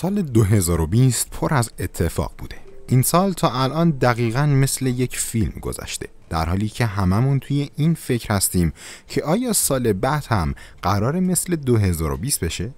سال 2020 پر از اتفاق بوده این سال تا الان دقیقا مثل یک فیلم گذشته در حالی که هممون توی این فکر هستیم که آیا سال بعد هم قرار مثل 2020 بشه؟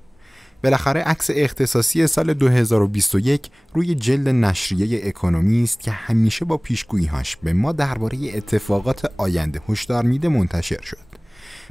بالاخره عکس اختصاصی سال 2021 روی جلد نشریه اکونومیست که همیشه با پیشگوییهاش به ما درباره اتفاقات آینده هشدار میده منتشر شد.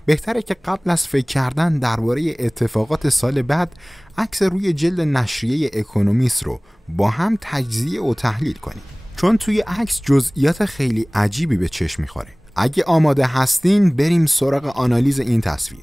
بهتره که قبل از فکر کردن درباره اتفاقات سال بعد عکس روی جلد نشریه اکونومیست رو با هم تجزیه و تحلیل کنیم. چون توی عکس جزئیات خیلی عجیبی به چشم می‌خوره. اگه آماده هستین بریم سراغ آنالیز این تصویر.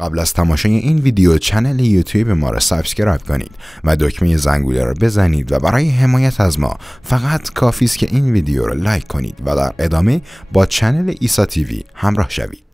قبل از تماشای این ویدیو channel یوتیوب ما را subscribe کنید و دکمه زنگوله را بزنید و برای حمایت از ما فقط کافی است که این ویدیو را like کنید و در ادامه با channel ISA TV همراه شوید.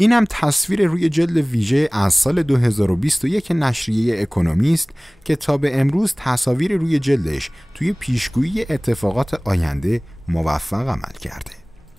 این هم تصویر روی جلد ویژه از سال 2021 نشریه اکونومیست که تا به امروز تصاویر روی جلدش توی پیشگویی اتفاقات آینده موفق عمل کرده.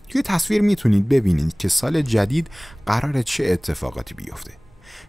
توی تصویر می‌تونید ببینید که سال جدید قرار چه اتفاقاتی بیفته.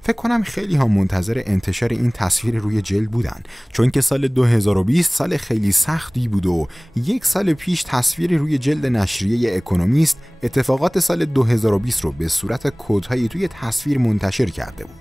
فکر کنم خیلی ها منتظر انتشار این تصویر روی جلد بودن چون که سال 2020 سال خیلی سختی بود و یک سال پیش تصویر روی جلد نشریه اکونومیست اتفاقات سال 2020 رو به صورت کودهایی توی تصویر منتشر کرده بود.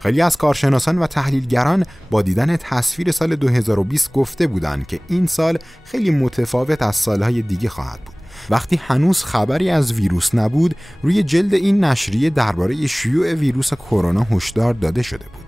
خیلی از کارشناسان و تحلیلگران با دیدن تصویر سال 2020 گفته بودند که این سال خیلی متفاوت از سالهای دیگه خواهد بود. وقتی هنوز خبری از ویروس نبود روی جلد این نشریه درباره شیوع ویروس کرونا هشدار داده شده بود.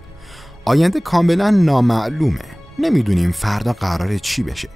آینده کاملا نامعلومه. نمی‌دونیم فردا قرار چی بشه.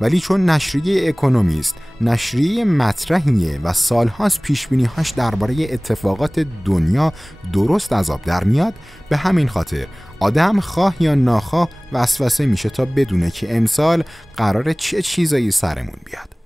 ولی چون نشریه اکونومیست نشریه مطرحیه و سالهاست پیشبینیهاش درباره اتفاقات دنیا درست از آب در میاد به همین خاطر آدم خواه یا ناخواه وسوسه میشه تا بدونه که امسال قرار چه چیزایی سرمون بیاد.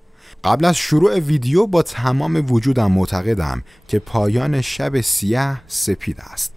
قبل از شروع ویدیو با تمام وجودم معتقدم که پایان شب سیاه سپید است.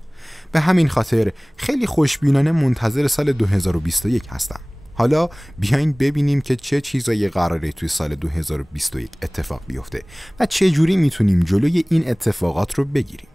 به همین خاطر خیلی خوشبینانه منتظر سال 2021 هستم. حالا بیاین ببینیم که چه چیزایی قراره توی سال 2021 اتفاق بیفته و چه جوری می‌تونیم جلوی این اتفاقات رو بگیریم.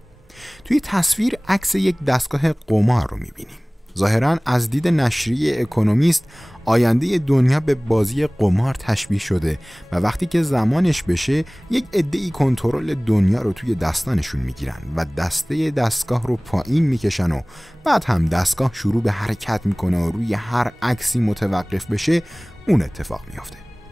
توی تصویر عکس یک دستگاه قمار رو می‌بینیم. ظاهرا از دید نشریه اکونومیست آینده دنیا به بازی قمار تشبیه شده و وقتی که زمانش بشه یک عده‌ای کنترل دنیا رو توی دستانشون می‌گیرن و دسته دستگاه رو پایین می‌کشن و بعد هم دستگاه شروع به حرکت می‌کنه و روی هر عکسی متوقف بشه اون اتفاق میافته.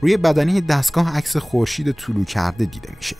روی بدنه دستگاه عکس خورشید طولو کرده دیده میشه.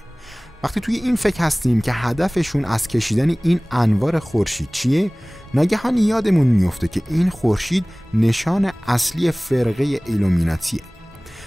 وقتی توی این فکر هستیم که هدفشون از کشیدن این انوار خورشید چیه ناگهان یادمون میفته که این خورشید نشان اصلی فرقه ایلومیناتیه.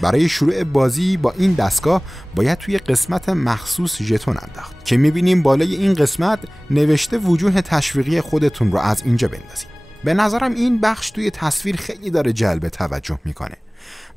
برای شروع بازی با این دستگاه باید توی قسمت مخصوص ژتون انداخت که می‌بینیم بالای این قسمت نوشته وجوه تشویقی خودتون رو از اینجا بندازید به نظرم این بخش توی تصویر خیلی داره جلب توجه می‌کنه.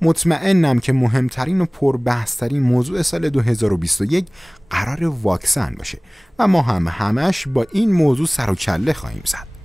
مطمئنم که مهمترین و پربحثترین موضوع سال 2021 قرار واکسن باشه و ما هم همش با این موضوع سر و کله خواهیم زد.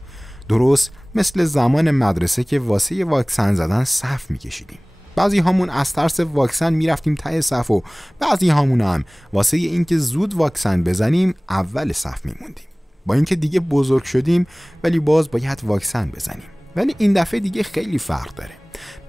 درست مثل زمان مدرسه که واسه واکسن زدن صف میکشیدیم. بعضی هامون از ترس واکسن می‌رفتیم ته صف و بعضی هامون هم واسه اینکه زود واکسن بزنیم اول صف میموندیم. با اینکه دیگه بزرگ شدیم ولی باز باید واکسن بزنیم. ولی این دفعه دیگه خیلی فرق داره.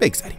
بگذاریم.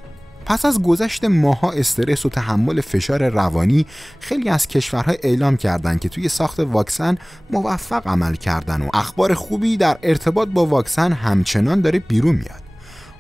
پس از گذشت ماها استرس و تحمل فشار روانی خیلی از کشورها اعلام کردند که توی ساخت واکسن موفق عمل کردن و اخبار خوبی در ارتباط با واکسن همچنان داره بیرون میاد.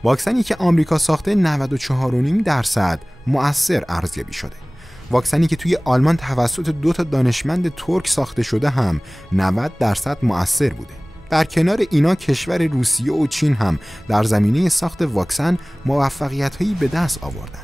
واکسنی که آمریکا ساخته 94.5 درصد مؤثر ارزیابی شده. واکسنی که توی آلمان توسط دو تا دانشمند ترک ساخته شده هم 90 درصد مؤثر بوده. در کنار اینا کشور روسیه و چین هم در زمینه ساخت واکسن موفقیت هایی به دست آوردن.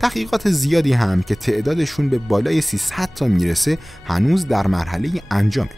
تحقیقات زیادی هم که تعدادشون به بالای 300 تا می‌رسه هنوز در مرحله انجامه.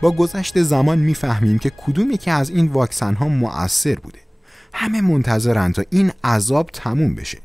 با گذشت زمان می‌فهمیم که کدوم یکی از این واکسن ها مؤثر بوده. همه منتظرن تا این عذاب تموم بشه.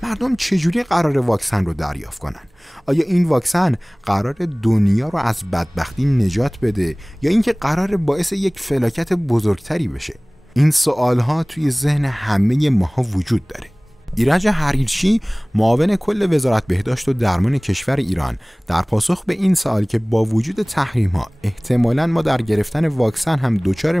مردم چجوری قرار واکسن رو دریافت کنن؟ آیا این واکسن قرار دنیا رو از بدبختی نجات بده؟ یا اینکه قرار باعث یک فلاکت بزرگتری بشه؟ این سوال ها توی ذهن همه ماها وجود داره. ایرج حریرچی معاون کل وزارت بهداشت و درمان کشور ایران در پاسخ به این سوال که با وجود تحریم ها احتمالا ما در گرفتن واکسن هم دچار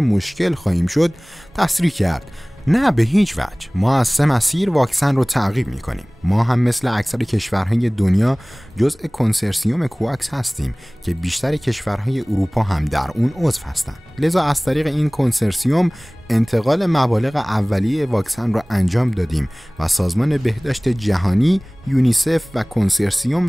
مشکل خواهیم شد تصریح کرد. نه به هیچ وجه. ما از سه مسیر واکسن رو تعقیب می کنیم ما هم مثل اکثر کشورهای دنیا جزء کنسرسیوم کوکس هستیم که بیشتر کشورهای اروپا هم در اون عضو هستند لذا از طریق این کنسرسیوم انتقال مبالغ اولیه واکسن را انجام دادیم و سازمان بهداشت جهانی یونیسف و کنسرسیوم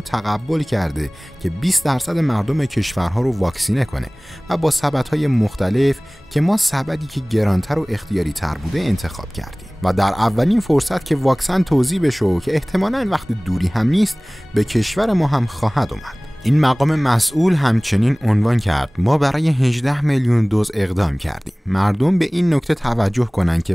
تقبل کرده که 20 درصد مردم کشورها رو واکسینه کنه و با سبدهای مختلف که ما سبدی که گرانتر و اختیاری تر بوده انتخاب کردیم. و در اولین فرصت که واکسن توضیح بشه که احتمالا وقت دوری هم نیست به کشور ما هم خواهد اومد. این مقام مسئول همچنین عنوان کرد. ما برای 18 میلیون دوز اقدام کردیم. مردم به این نکته توجه کنند که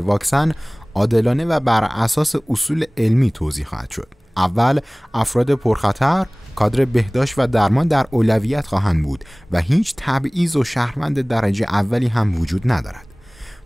واکسن عادلانه و بر اساس اصول علمی توضیح خواهد شد. اول افراد پرخطر کادر بهداشت و درمان در اولویت خواهند بود و هیچ تبعیض و شهروند درجه اولی هم وجود ندارد.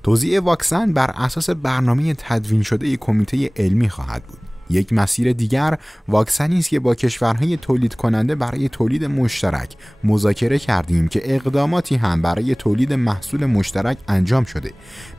توزیع واکسن بر اساس برنامه تدوین شده کمیته علمی خواهد بود. یک مسیر دیگر واکسنی است که با کشورهای تولید کننده برای تولید مشترک مذاکره کردیم که اقداماتی هم برای تولید محصول مشترک انجام شده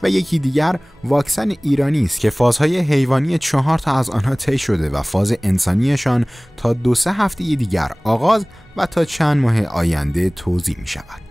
و یکی دیگر واکسن ایرانی است که فازهای حیوانی چهار تا از آنها طی شده و فاز انسانیشان تا دو سه هفته دیگر آغاز و تا چند ماه آینده توضیح می شود.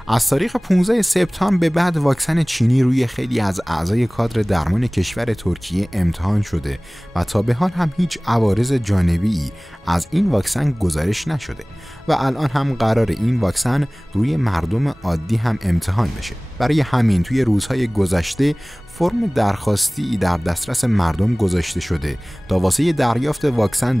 از تاریخ 15 سپتامبر به بعد واکسن چینی روی خیلی از اعضای کادر درمان کشور ترکیه امتحان شده و تا به حال هم هیچ عوارض جانبی از این واکسن گزارش نشده و الان هم قرار این واکسن روی مردم عادی هم امتحان بشه. برای همین توی روزهای گذشته فرم درخواستی در دسترس مردم گذاشته شده تا واسه دریافت واکسن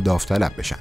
داوطلب بشن.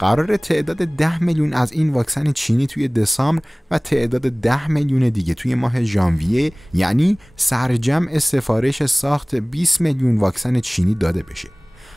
قرار تعداد 10 میلیون از این واکسن چینی توی دسامبر و تعداد 10 میلیون دیگه توی ماه ژانویه یعنی سرجمع سفارش ساخت 20 میلیون واکسن چینی داده بشه.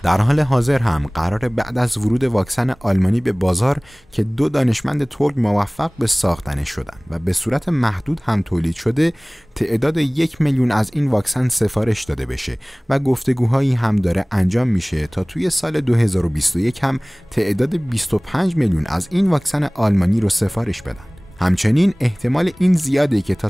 در حال حاضر هم قرار بعد از ورود واکسن آلمانی به بازار که دو دانشمند ترک موفق به ساختنش شدن و به صورت محدود هم تولید شده تعداد یک میلیون از این واکسن سفارش داده بشه و گفتگوهایی هم داره انجام میشه تا توی سال 2021 هم تعداد 25 میلیون از این واکسن آلمانی رو سفارش بدن. همچنین احتمال این زیاده که تا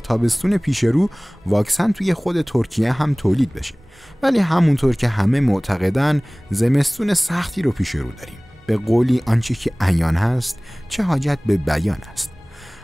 تابستون پیش رو واکسن توی خود ترکیه هم تولید بشه. ولی همونطور که همه معتقدن زمستون سختی رو پیش رو داریم. به قولی آنچه که عیان هست چه حاجت به بیان است.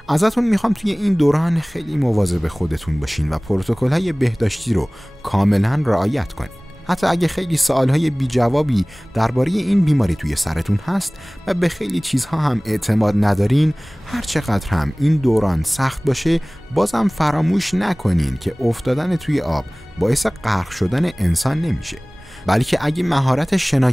ازتون می‌خوام توی این دوران خیلی مواظب خودتون باشین و پروتکل های بهداشتی رو کاملا رعایت کنین. حتی اگه خیلی سوالهای بی جوابی درباره این بیماری توی سرتون هست و به خیلی چیزها هم اعتماد ندارین هر چقدر هم این دوران سخت باشه بازم فراموش نکنین که افتادن توی آب باعث غرق شدن انسان نمیشه. بلکه اگه مهارت شنا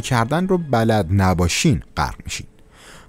کردن رو بلد نباشین غرق میشین.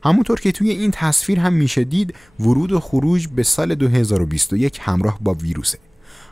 همونطور که توی این تصویر هم میشه دید ورود و خروج به سال 2021 همراه با ویروسه.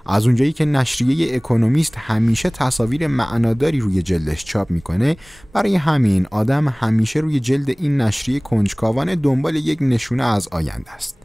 از اونجایی که نشریه اکونومیست همیشه تصاویر معناداری روی جلدش چاپ می‌کنه برای همین آدم همیشه روی جلد این نشریه کنجکاوانه دنبال یک نشونه از آینده است.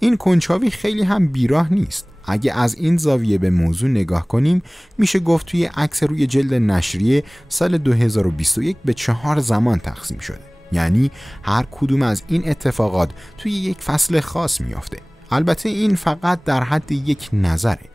این کنجکاوی خیلی هم بیراه نیست. اگه از این زاویه به موضوع نگاه کنیم میشه گفت توی عکس روی جلد نشریه سال 2021 به چهار زمان تقسیم شده. یعنی هر کدوم از این اتفاقات توی یک فصل خاص میافته. البته این فقط در حد یک نظره.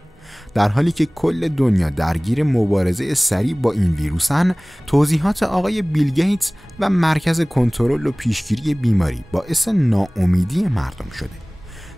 در حالی که کل دنیا درگیر مبارزه سریع با این ویروسن توضیحات آقای بیل گیتس و مرکز کنترل و پیشگیری بیماری باعث ناامیدی مردم شده.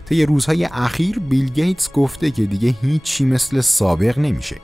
طی روزهای اخیر بیل گیتس گفته که دیگه هیچی مثل سابق نمیشه.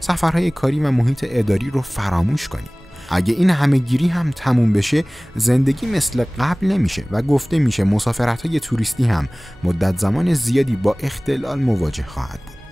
سفرهای کاری و محیط اداری رو فراموش کنید اگه این همه گیری هم تموم بشه زندگی مثل قبل نمیشه و گفته میشه مسافرت های توریستی هم مدت زمان زیادی با اختلال مواجه خواهد بود.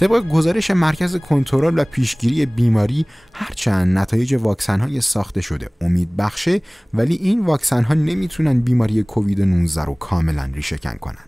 طبق گزارش مرکز کنترل و پیشگیری بیماری هرچند نتایج واکسن های ساخته شده امید بخشه ولی این واکسن ها نمی‌تونن بیماری کووید 19 رو کاملا ریشهکن کنن.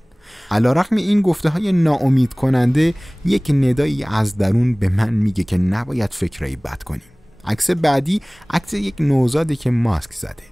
رقم این گفته های ناامید کننده یک ندایی از درون به من میگه که نباید فکرایی بد کنیم. عکس بعدی عکس یک نوزاده که ماسک زده.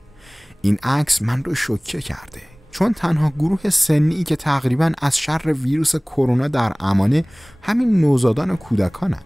این عکس من رو شوکه کرده. چون تنها گروه سنی که تقریبا از شر ویروس کرونا در امانه همین نوزادان و کودکانند.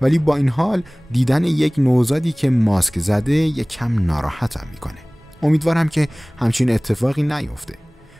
ولی با این حال دیدن یک نوزادی که ماسک زده یک کم ناراحتم می‌کنه. امیدوارم که همچین اتفاقی نیفته.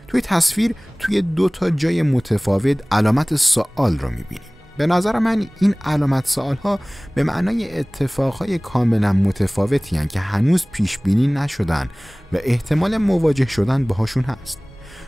توی تصویر توی دو تا جای متفاوت علامت سوال رو می‌بینیم. به نظر من این علامت سوال ها به معنای اتفاقهای کاملا متفاوتی هن که هنوز پیش بینی نشدن و احتمال مواجه شدن باهاشون هست.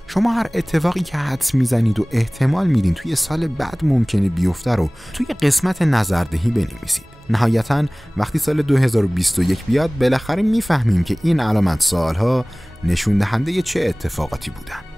شما هر اتفاقی که حدس می‌زنید و احتمال میدین توی سال بعد ممکنه بیفته رو توی قسمت نظردهی بنویسید. نهایتا وقتی سال 2021 بیاد بالاخره می‌فهمیم که این علامت سالها نشون دهنده چه اتفاقاتی بودن.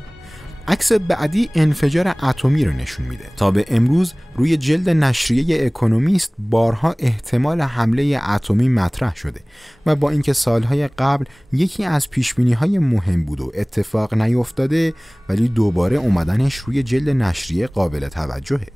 عکس بعدی انفجار اتمی رو نشون میده. تا به امروز روی جلد نشریه اکونومیست بارها احتمال حمله اتمی مطرح شده و با اینکه سالهای قبل یکی از پیشبینی های مهم بود و اتفاق نیفتاده ولی دوباره اومدنش روی جلد نشریه قابل توجهه.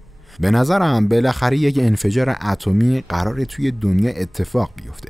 به نظرم بالاخره یک انفجار اتمی قرار توی دنیا اتفاق بیفته.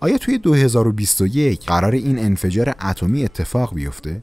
آیا توی 2021 قرار این انفجار اتمی اتفاق بیفته؟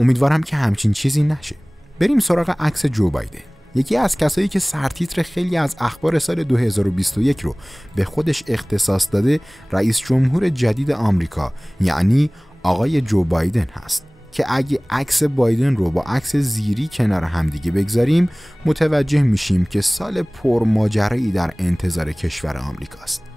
امیدوارم که همچین چیزی نشه. بریم سراغ عکس جو بایدن. یکی از کسایی که سرتیتر خیلی از اخبار سال 2021 رو به خودش اختصاص داده رئیس جمهور جدید آمریکا یعنی آقای جو بایدن هست که اگه عکس بایدن رو با عکس زیری کنار همدیگه بگذاریم متوجه میشیم که سال پرماجرایی در انتظار کشور آمریکاست.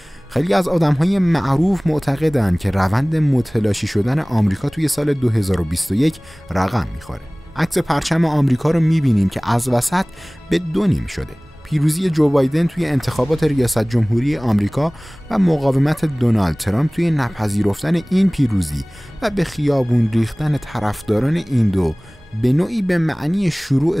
خیلی از آدم های معروف معتقدند که روند متلاشی شدن آمریکا توی سال 2021 رقم می‌خوره. عکس پرچم آمریکا رو می‌بینیم که از وسط به دو نیم شده. پیروزی جو بایدن توی انتخابات ریاست جمهوری آمریکا و مقاومت دونالد ترامپ توی نپذیرفتن این پیروزی و به خیابون ریختن طرفداران این دو به نوعی به معنی شروع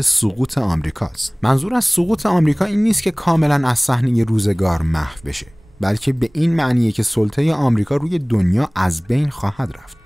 سقوط آمریکاست. منظور از سقوط آمریکا این نیست که کاملا از صحنه روزگار محو بشه. بلکه به این معنیه که سلطه آمریکا روی دنیا از بین خواهد رفت.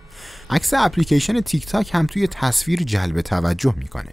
عکس اپلیکیشن تیک تاک هم توی تصویر جلب توجه می‌کنه.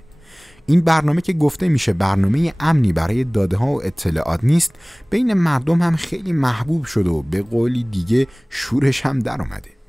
این برنامه که گفته میشه برنامه امنی برای داده ها و اطلاعات نیست بین مردم هم خیلی محبوب شده و به قولی دیگه شورش هم در اومده.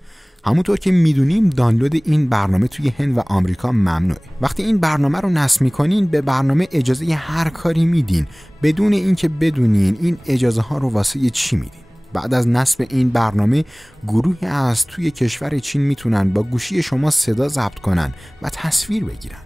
همونطور که می‌دونیم دانلود این برنامه توی هند و آمریکا ممنوعه. وقتی این برنامه رو نصب می‌کنین به برنامه اجازه هر کاری میدین. بدون اینکه بدونین این اجازه ها رو واسه چی میدین. بعد از نصب این برنامه گروهی از توی کشور چین می‌تونن با گوشی شما صدا ضبط کنن و تصویر بگیرن.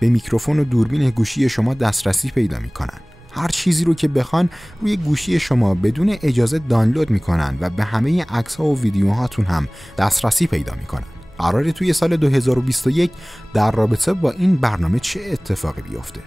به میکروفون و دوربین گوشی شما دسترسی پیدا می‌کنن. هر چیزی رو که بخوان روی گوشی شما بدون اجازه دانلود می‌کنن و به همه عکس ها و ویدیوهاتون هم دسترسی پیدا می‌کنن. قرار توی سال 2021 در رابطه با این برنامه چه اتفاقی بیفته؟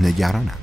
نگرانم.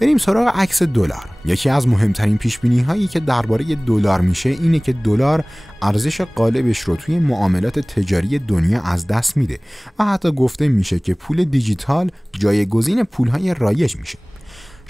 بریم سراغ عکس دلار. یکی از مهمترین پیش هایی که درباره دلار میشه اینه که دلار ارزش قالبش رو توی معاملات تجاری دنیا از دست میده و حتی گفته میشه که پول دیجیتال جایگزین پولهای رایج میشه.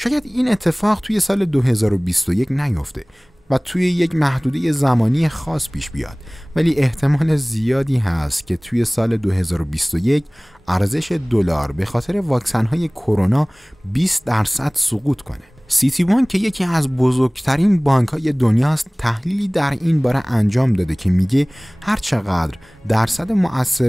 شاید این اتفاق توی سال 2021 نیفته و توی یک محدوده زمانی خاص پیش بیاد. ولی احتمال زیادی هست که توی سال 2021 ارزش دلار به خاطر واکسن های کرونا 20 درصد سقوط کنه. سیتی بانک که یکی از بزرگترین بانک های دنیاست تحلیلی در این باره انجام داده که میگه هر چقدر درصد مؤثر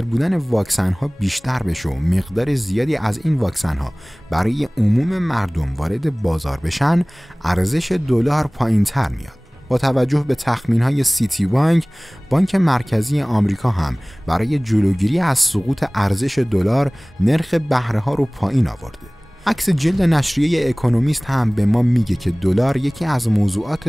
بودن واکسن ها بیشتر بشه و مقدار زیادی از این واکسن ها برای عموم مردم وارد بازار بشن ارزش دلار پایین تر میاد. با توجه به تخمین های سیتی بانک بانک مرکزی آمریکا هم برای جلوگیری از سقوط ارزش دلار نرخ بهره ها رو پایین آورده. عکس جلد نشریه اکونومیست هم به ما میگه که دلار یکی از موضوعات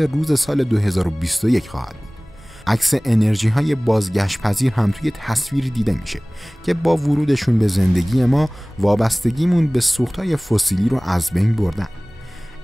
روز سال 2021 خواهد بود. عکس انرژی های بازگشت پذیر هم توی تصویر دیده میشه که با ورودشون به زندگی ما وابستگیمون به سوخت های فسیلی رو از بین بردن.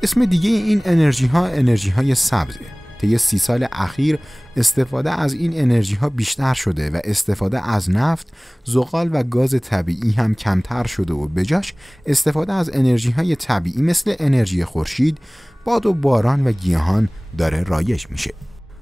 اسم دیگه این انرژی ها انرژی های سبزه طی سی سال اخیر استفاده از این انرژی ها بیشتر شده و استفاده از نفت، زغال و گاز طبیعی هم کمتر شده و بجاش استفاده از انرژی های طبیعی مثل انرژی خورشید، باد و باران و گیاهان داره رایج میشه.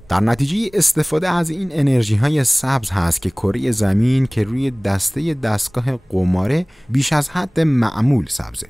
در نتیجه استفاده از این انرژی های سبز هست که کره زمین که روی دسته دستگاه قماره بیش از حد معمول سبزه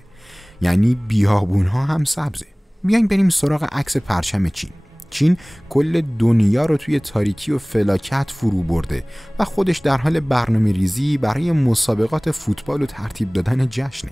یعنی بیابون ها هم سبزه بیاین بریم سراغ عکس پرچم چین چین کل دنیا رو توی تاریکی و فلاکت فرو برده و خودش در حال برنامه ریزی برای مسابقات فوتبال و ترتیب دادن جشنه.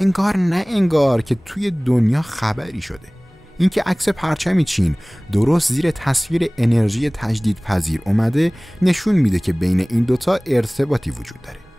انگار نه انگار که توی دنیا خبری شده. اینکه عکس پرچم چین درست زیر تصویر انرژی تجدید پذیر اومده نشون میده که بین این دوتا ارتباطی وجود داره.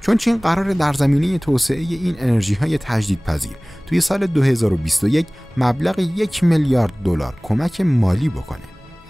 چون چین قرار در زمینه توسعه این انرژی های تجدید پذیر توی سال 2021 مبلغ یک میلیارد دلار کمک مالی بکنه.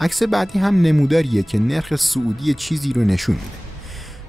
عکس بعدی هم نموداریه که نرخ سعودی چیزی رو نشون میده.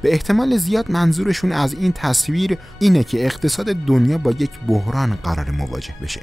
به احتمال زیاد منظورشون از این تصویر اینه که اقتصاد دنیا با یک بحران قرار مواجه بشه.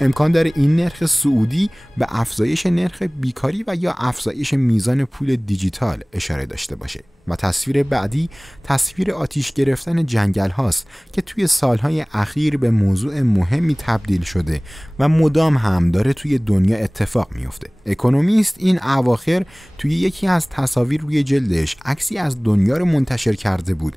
امکان داره این نرخ سعودی به افزایش نرخ بیکاری و یا افزایش میزان پول دیجیتال اشاره داشته باشه. و تصویر بعدی تصویر آتیش گرفتن جنگل هاست که توی سالهای اخیر به موضوع مهمی تبدیل شده و مدام هم داره توی دنیا اتفاق میفته اکونومیست این اواخر توی یکی از تصاویر روی جلدش عکسی از دنیا رو منتشر کرده بود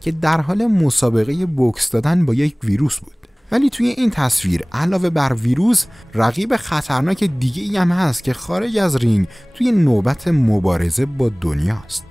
که در حال مسابقه بوکس دادن با یک ویروس بود. ولی توی این تصویر علاوه بر ویروس رقیب خطرناک دیگه هم هست که خارج از رینگ توی نوبت مبارزه با دنیاست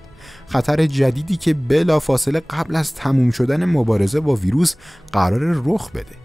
خطر جدیدی که بلا فاصله قبل از تموم شدن مبارزه با ویروس قرار رخ بده.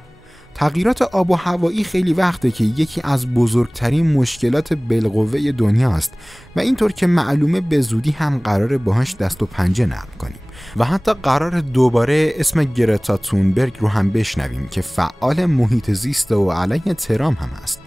تغییرات آب و هوایی خیلی وقته که یکی از بزرگترین مشکلات بالقوه دنیا است و اینطور که معلومه به زودی هم قرار باهاش دست و پنجه نرم کنیم. و حتی قرار دوباره اسم گرتا تونبرگ رو هم بشنویم که فعال محیط زیست و علیه ترام هم هست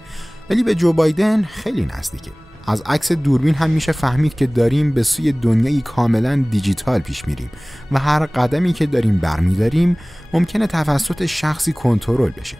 ولی به جو بایدن خیلی نزدیکه. از عکس دوربین هم میشه فهمید که داریم به سوی دنیایی کاملا دیجیتال پیش میریم و هر قدمی که داریم برمیداریم ممکنه توسط شخصی کنترل بشه.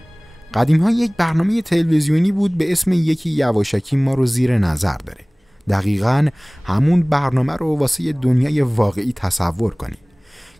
قدیم ها یک برنامه تلویزیونی بود به اسم یکی یواشکی ما رو زیر نظر داره. دقیقا همون برنامه رو واسه دنیای واقعی تصور کنیم.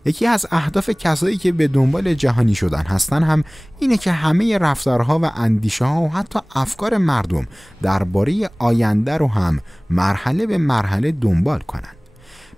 یکی از اهداف کسایی که به دنبال جهانی شدن هستن هم اینه که همه رفتارها و اندیشه ها و حتی افکار مردم درباره آینده رو هم مرحله به مرحله دنبال کنن.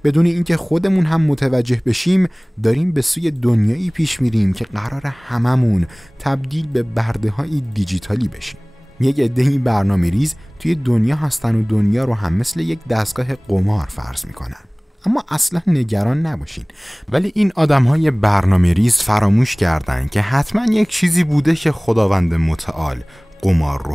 بدون اینکه خودمون هم متوجه بشیم داریم به سوی دنیایی پیش میریم که قرار هممون تبدیل به برده های دیجیتالی بشیم. یک عده برنامه ریز توی دنیا هستن و دنیا رو هم مثل یک دستگاه قمار فرض می‌کنن. اما اصلا نگران نباشین. ولی این آدم های برنامه ریز فراموش کردن که حتما یک چیزی بوده که خداوند متعال قمار رو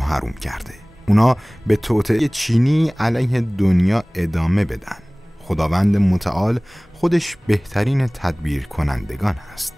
حروم کرده. اونا به توطعه چینی علیه دنیا ادامه بدن. خداوند متعال خودش بهترین تدبیر کنندگان است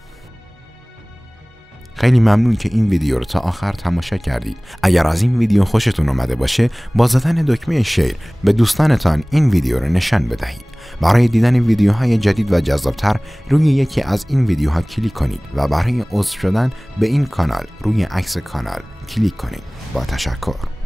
خیلی ممنون که این ویدیو رو تا آخر تماشا کردید. اگر از این ویدیو خوشتون اومده باشه با زدن دکمه شیر به دوستانتان این ویدیو رو نشان بدهید. برای دیدن ویدیوهای جدید و جذابتر روی یکی از این ویدیوها کلیک کنید و برای عضو شدن به این کانال روی عکس کانال کلیک کنید. با تشکر.